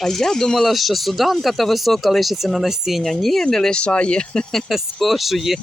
А я думала, що суданка та висока лишиться на насіння. Ні, не лишає, скошує.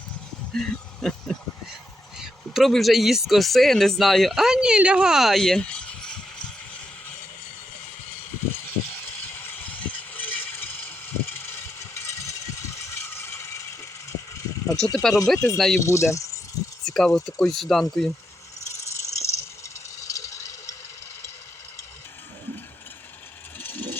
Пробуй вже її скоси, не знаю. А ні, лягає. А що тепер робити з нею буде? Цікаво, такою суданкою.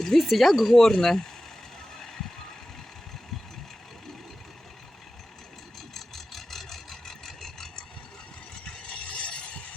Дивіться, як горне.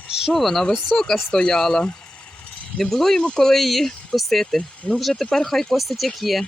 Що вона висока стояла? Не було йому коли її косити. Ну вже тепер хай косить як є.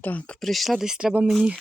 Так, прийшла десь треба мені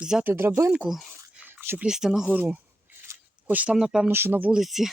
взяти драбинку, щоб лізти на гору. Хоч там, напевно, що на вулиці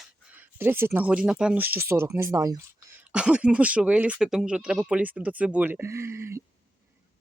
30, на горі, напевно, що 40, не знаю. Але мушу вилізти, тому що треба полізти до цибулі.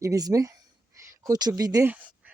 І візьми, хоч обійди,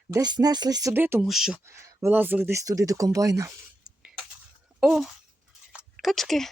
десь несли сюди, тому що вилазили десь туди до комбайна. О, качки.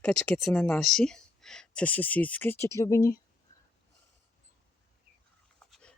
Качки це не наші, це сусідські тіть Любині.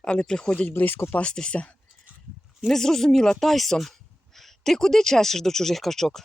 Але приходять близько пастися. Не зрозуміла, Тайсон, ти куди чешеш до чужих качок?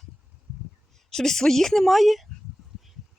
Щоб своїх немає?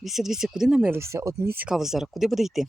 Дивіться, дивіться, куди намилився? От мені цікаво зараз, куди буде йти.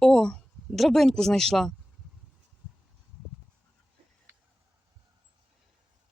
О, драбинку знайшла.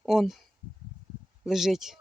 Он лежить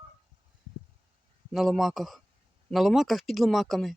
на ломаках. На ломаках під ломаками.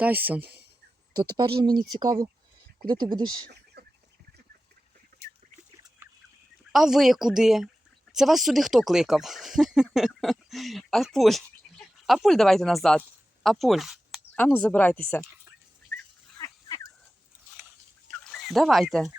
Тайсон, то тепер же мені цікаво, куди ти будеш. А ви куди? Це вас сюди хто кликав? Апуль. Апуль, давайте назад. Апуль. Ану, забирайтеся. Давайте.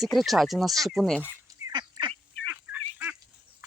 Ці кричать, у нас шипуни.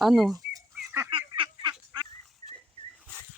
Ану.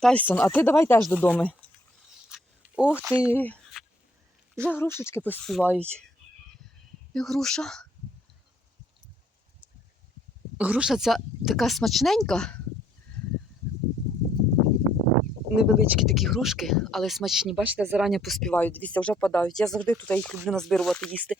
Тайсон, а ти давай теж додому. Ух ти. Вже грушечки поспівають. І груша. Груша ця така смачненька. Невеличкі такі грушки, але смачні. Бачите, зарані поспівають. Дивіться, вже падають. Я завжди тут їх люблю назбирувати, їсти.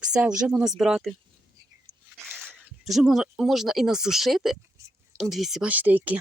Все, вже можна збирати. Вже можна і насушити. Дивіться, бачите, які.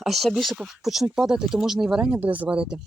А ще більше почнуть падати, то можна і варення буде заварити.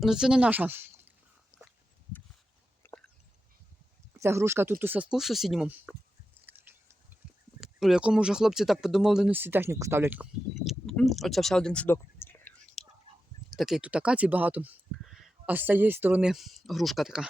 Ну, це не наша. Ця грушка тут у садку в сусідньому, у якому вже хлопці так по домовленості техніку ставлять. Оце ще один садок. Такий тут акацій багато. А з цієї сторони грушка така.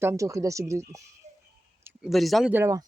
Там трохи десь вирізали дерева.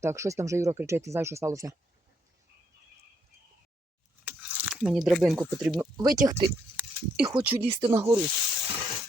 Так, щось там вже Юра кричить, не знаю, що сталося. Мені драбинку потрібно витягти і хочу лізти на гору.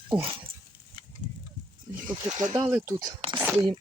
О. Поприкладали тут своїм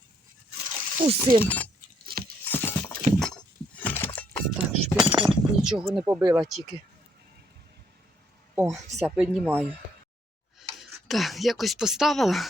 усім. Так, щоб нічого не побила тільки. О, все, піднімаю. Так, якось поставила,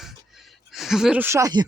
вирушаю.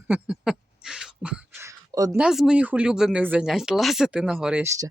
Одне з моїх улюблених занять лазити на горище.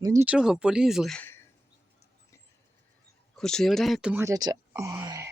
Ну нічого, полізли. Хоч уявляю, як там гаряче. Ой,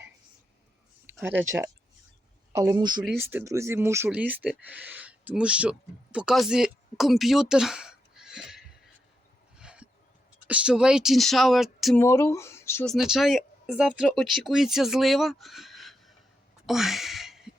гаряче. Але мушу лізти, друзі, мушу лізти, тому що показує комп'ютер, що waiting shower tomorrow, що означає, завтра очікується злива. Ой,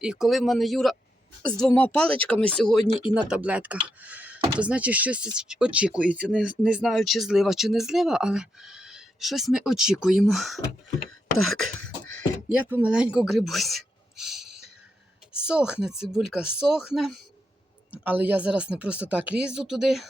і коли в мене Юра з двома паличками сьогодні і на таблетках, то значить щось очікується. Не, не знаю, чи злива, чи не злива, але щось ми очікуємо. Так, я помаленьку грибусь. Сохне, цибулька сохне, але я зараз не просто так лізу туди,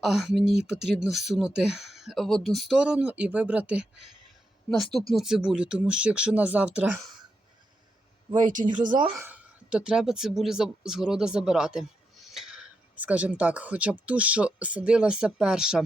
А мені потрібно всунути в одну сторону і вибрати наступну цибулю, тому що якщо на завтра вейтінь гроза, то треба цибулю з города забирати. Скажімо так, хоча б ту, що садилася перша,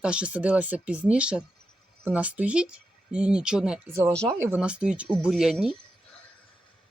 та, що садилася пізніше, вона стоїть, їй нічого не заважає, вона стоїть у бур'яні.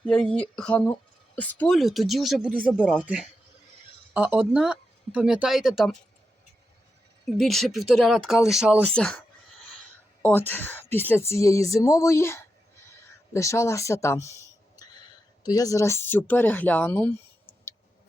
Я її хану з полю, тоді вже буду забирати. А одна, пам'ятаєте, там більше півтора радка лишалося. От, після цієї зимової лишалася там. То я зараз цю перегляну,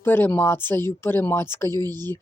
перемацаю, перемацькаю її,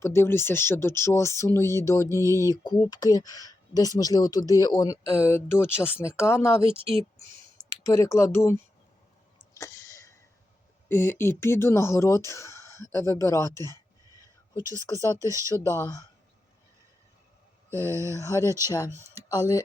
подивлюся, що до чого, суну її до однієї кубки, десь, можливо, туди он, е, до часника навіть і перекладу. І, і піду на город е, вибирати. Хочу сказати, що да, е, гаряче, але е,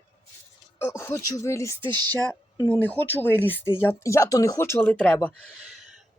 хочу вилізти ще. Ну, не хочу вилізти. Я, я то не хочу, але треба.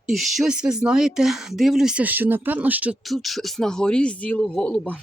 І щось, ви знаєте, дивлюся, що напевно, що тут щось на горі з'їло голуба.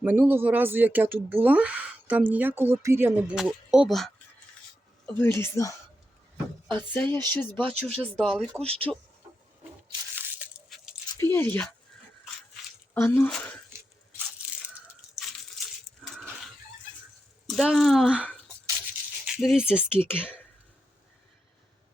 Минулого разу, як я тут була, там ніякого пір'я не було. Оба вилізла. А це я щось бачу вже здалеку, що пір'я. Ану. Да. Дивіться скільки.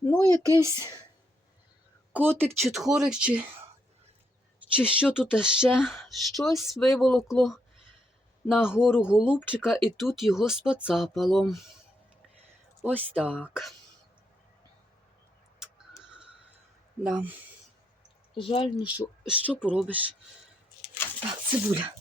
Ну, якийсь котик чи тхорик, чи, чи що тут ще. Щось виволокло на гору голубчика і тут його споцапало. Ось так. Да. Жаль, ну що, що поробиш? Так, цибуля.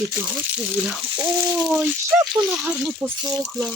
І того цибуля. Ой, як вона гарно посохла.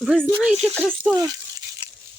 Ви знаєте, краса.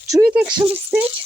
Чуєте, як шелестить?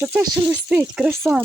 Та це шелестить, краса.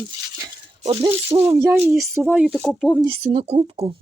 Одним словом, я її суваю тако повністю на кубку.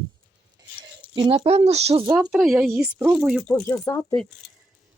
І напевно, що завтра я її спробую пов'язати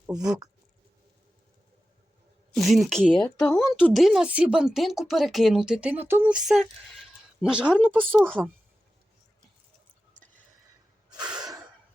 в вінки та он туди на ці бантинку перекинути. Ти на тому все. Ж гарно посохла.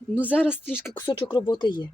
Ну, зараз трішки кусочок роботи є.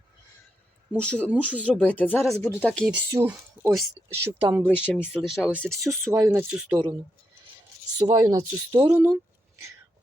Мушу, мушу зробити. Зараз буду так і всю, ось, щоб там ближче місце лишалося, всю суваю на цю сторону. Суваю на цю сторону.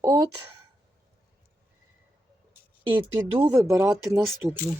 От. І піду вибирати наступну.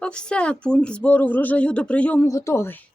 А все, пункт збору врожаю до прийому готовий.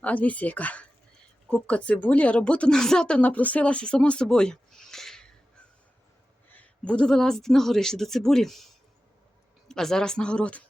А дивіться, яка кубка цибулі, а робота на завтра напросилася сама собою. Буду вилазити на горище до цибулі, а зараз на город.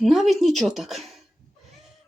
Навіть нічого так.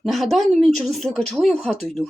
Нагадай ну мені, чорносливка, чого я в хату йду.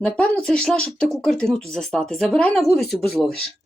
Напевно, це йшла, щоб таку картину тут застати. Забирай на вулицю, бо зловиш.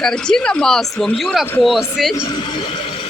Картина маслом. Юра косить.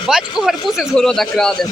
Батько гарбузи з города краде.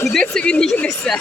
Куди це він її несе?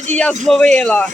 Злодія зловила.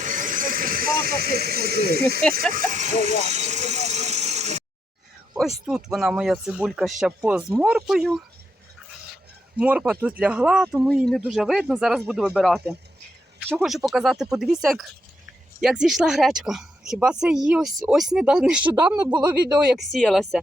Ось тут вона моя цибулька ще поза моркою. Морква тут лягла, тому її не дуже видно. Зараз буду вибирати. Що хочу показати, подивіться, як, як зійшла гречка. Хіба це її ось, ось нещодавно було відео, як сіялася.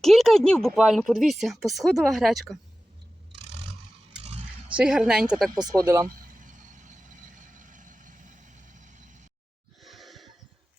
Кілька днів буквально, подивіться, посходила гречка. Ще й гарненько так посходила.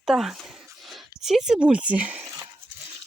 Так, в цій цибульці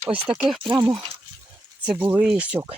ось таких прямо цибулисьок.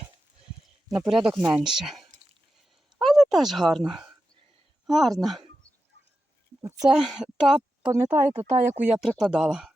На порядок менше. Але теж гарна. Гарна. Це та, пам'ятаєте, та, яку я прикладала,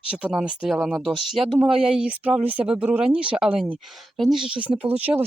щоб вона не стояла на дощ. Я думала, я її справлюся, виберу раніше, але ні. Раніше щось не вийшло.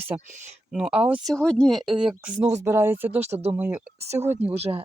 Ну, а от сьогодні, е, як знову збирається дощ, то думаю, сьогодні вже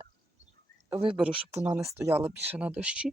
виберу, щоб вона не стояла більше на дощі.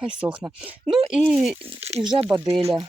Хай сохне. Ну і, і вже бадиля.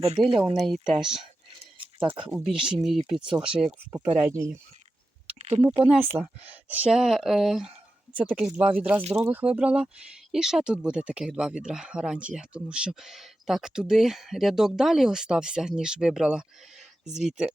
Бадиля у неї теж. так у більшій мірі підсохше, як в попередньої. Тому понесла. Ще е, це таких два відра здорових вибрала. І ще тут буде таких два відра гарантія, тому що так туди рядок далі остався, ніж вибрала звідти.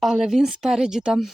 Але він спереді там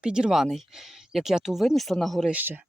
підірваний. Як я ту винесла на горище,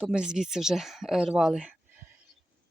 то ми звідси вже е, рвали.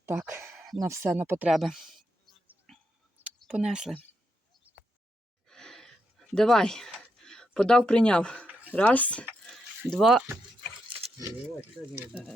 Так, на все, на потреби. Понесли. Давай. Подав, прийняв. Раз, два.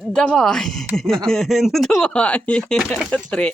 Давай. ну давай. Три.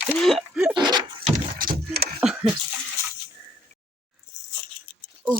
О.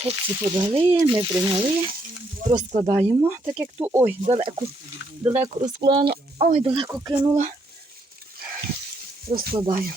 Хлопці подали, ми прийняли, розкладаємо, так як ту. Ой, далеко, далеко розклала. Ой, далеко кинула. Розкладаю.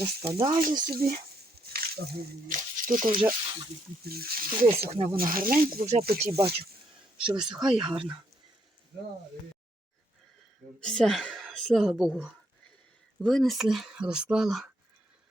Розкладаю собі. Тут вже висохне вона гарненько, вже по тій бачу, що висохає гарно. Все, слава Богу. Винесли, розклала,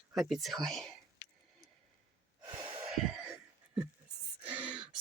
хай підсихає.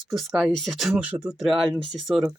Спускаюся, тому що тут реально всі 40